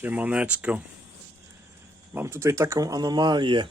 Siemaneczko. Mam tutaj taką anomalię.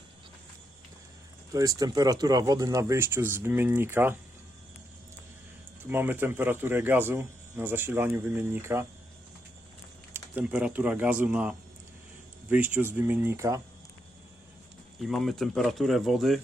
To jest temperatura wody na wyjściu z wymiennika. Tu mamy temperaturę gazu na zasilaniu wymiennika. Temperatura gazu na wyjściu z wymiennika. I mamy temperaturę wody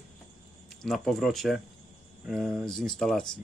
na powrocie e, z instalacji.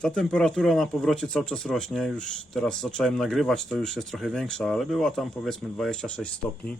Ta temperatura na powrocie cały czas rośnie. Już teraz zacząłem nagrywać, to już jest trochę większa, ale była tam powiedzmy 26 stopni.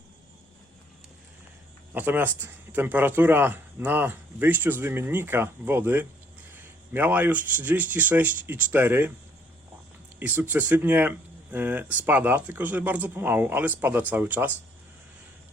Natomiast temperatura na wyjściu z wymiennika wody miała już 36,4 i sukcesywnie e, spada, tylko że bardzo pomału, ale spada cały czas.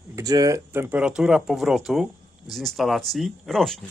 Gdzie temperatura powrotu z instalacji rośnie.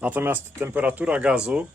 Natomiast temperatura gazu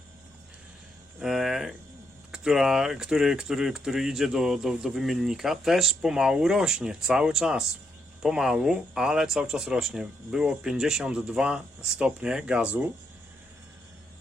która, który, który, który idzie do, do, do wymiennika, też pomału rośnie, cały czas. Pomału, ale cały czas rośnie. Było 52 stopnie gazu,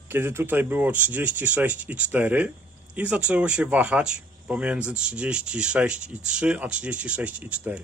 kiedy tutaj było 36,4 i zaczęło się wahać pomiędzy 36,3 a 36,4.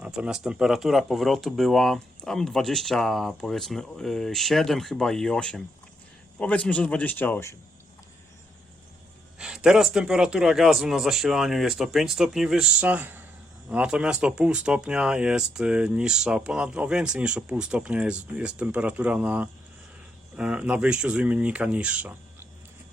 Natomiast temperatura powrotu była tam 20, powiedzmy, y, 7 chyba i 8. Powiedzmy, że 28. Teraz temperatura gazu na zasilaniu jest o 5 stopni wyższa, natomiast o pół stopnia jest y, niższa, ponad o więcej niż o pół stopnia jest, jest temperatura na, e, na wyjściu z wymiennika niższa.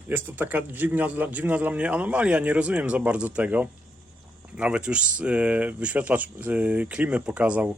Jest to taka dziwna, dla- dziwna dla mnie anomalia, nie rozumiem za bardzo tego. Nawet już y, wyświetlacz y, klimy pokazał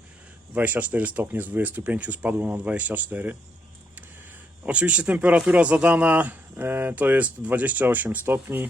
24 stopnie z 25 spadło na 24. Oczywiście temperatura zadana e, to jest 28 stopni.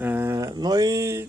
E, no i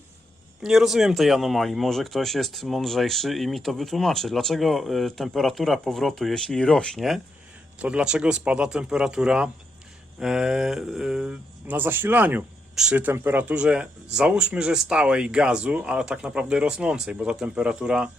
nie rozumiem tej anomalii. Może ktoś jest mądrzejszy i mi to wytłumaczy. Dlaczego e, temperatura powrotu, jeśli rośnie, to dlaczego spada temperatura na zasilaniu? Przy temperaturze, załóżmy, że stałej gazu, ale tak naprawdę rosnącej, bo ta temperatura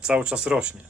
cały czas rośnie.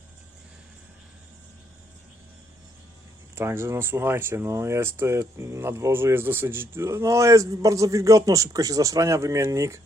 Także no słuchajcie, no jest y, na dworzu jest dosyć, no jest bardzo wilgotno, szybko się zaszrania wymiennik.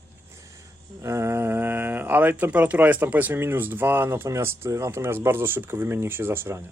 E, ale temperatura jest tam powiedzmy minus 2, natomiast, y, natomiast bardzo szybko wymiennik się zaszrania.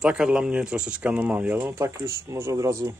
Taka dla mnie troszeczkę anomalia. No tak już może od razu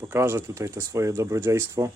pokażę tutaj te swoje dobrodziejstwo.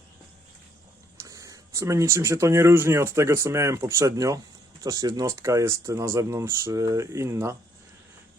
W sumie niczym się to nie różni od tego, co miałem poprzednio. Też jednostka jest na zewnątrz y, inna.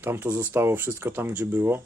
Tam to zostało wszystko tam, gdzie było.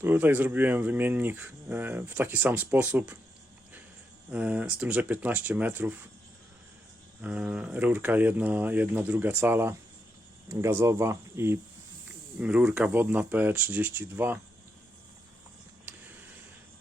Tutaj zrobiłem wymiennik e, w taki sam sposób, e, z tym, że 15 metrów. E, Rurka jedna, jedna druga cala gazowa i rurka wodna PE32.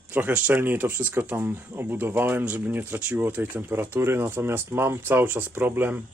Trochę szczelniej to wszystko tam obudowałem, żeby nie traciło tej temperatury. Natomiast mam cały czas problem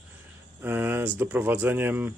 z doprowadzeniem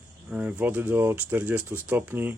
wody do 40 stopni.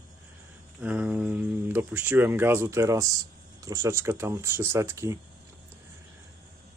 Dopuściłem gazu teraz troszeczkę tam 300.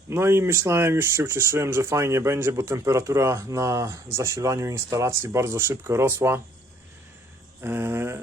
No i myślałem, już się ucieszyłem, że fajnie będzie, bo temperatura na zasilaniu instalacji bardzo szybko rosła. E,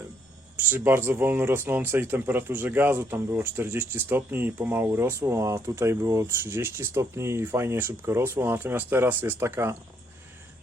Przy bardzo wolno rosnącej temperaturze gazu tam było 40 stopni i pomału rosło, a tutaj było 30 stopni i fajnie szybko rosło. Natomiast teraz jest taka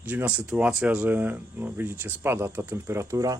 dziwna sytuacja, że no widzicie, spada ta temperatura.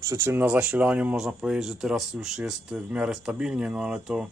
Przy czym na zasilaniu można powiedzieć, że teraz już jest w miarę stabilnie, no ale to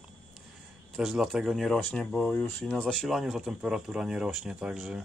też dlatego nie rośnie, bo już i na zasilaniu ta temperatura nie rośnie, także.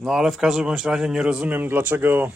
No ale w każdym bądź razie nie rozumiem, dlaczego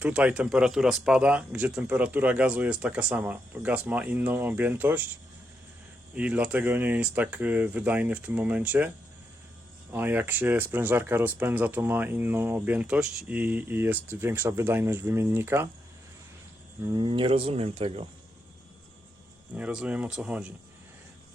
tutaj temperatura spada, gdzie temperatura gazu jest taka sama. To gaz ma inną objętość i dlatego nie jest tak y, wydajny w tym momencie. A jak się sprężarka rozpędza, to ma inną objętość i, i jest większa wydajność wymiennika. Nie rozumiem tego. Nie rozumiem o co chodzi.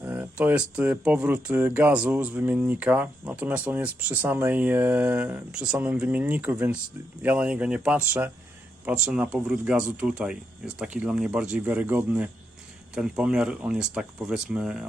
E, To jest y, powrót y, gazu z wymiennika, natomiast on jest przy, samej, e, przy samym wymienniku, więc ja na niego nie patrzę. Patrzę na powrót gazu tutaj. Jest taki dla mnie bardziej wiarygodny. Ten pomiar, on jest tak powiedzmy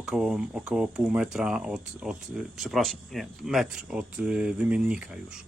około, około pół metra od, od, y, przepraszam, nie, metr od y, wymiennika już.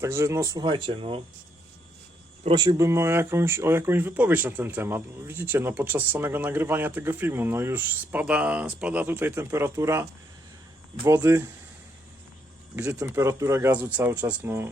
Także no słuchajcie, no prosiłbym o jakąś, o jakąś wypowiedź na ten temat. Widzicie, no podczas samego nagrywania tego filmu, no już spada, spada tutaj temperatura wody, gdzie temperatura gazu cały czas no,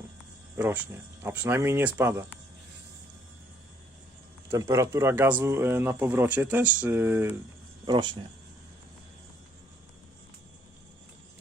rośnie, a przynajmniej nie spada. Temperatura gazu e, na powrocie też y, rośnie.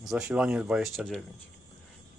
Zasilanie 29.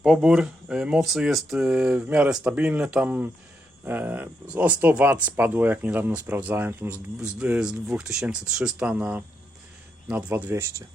Pobór y, mocy jest w miarę stabilny, tam e, o 100 W spadło, jak niedawno sprawdzałem, tam z, z, z 2300 na, na 2200.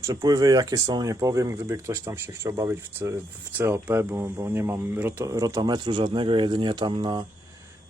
Przepływy jakie są, nie powiem, gdyby ktoś tam się chciał bawić w, w COP, bo, bo nie mam roto, rotametru żadnego, jedynie tam na,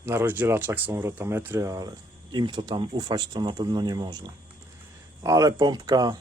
na rozdzielaczach są rotametry, ale im to tam ufać to na pewno nie można. Ale pompka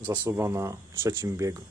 zasuwa na trzecim biegu.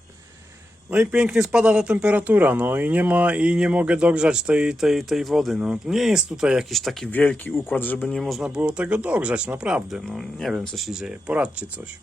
No i pięknie spada ta temperatura, no i nie ma, i nie mogę dogrzać tej, tej, tej wody, no. Nie jest tutaj jakiś taki wielki układ, żeby nie można było tego dogrzać, naprawdę, no. Nie wiem, co się dzieje, poradźcie coś.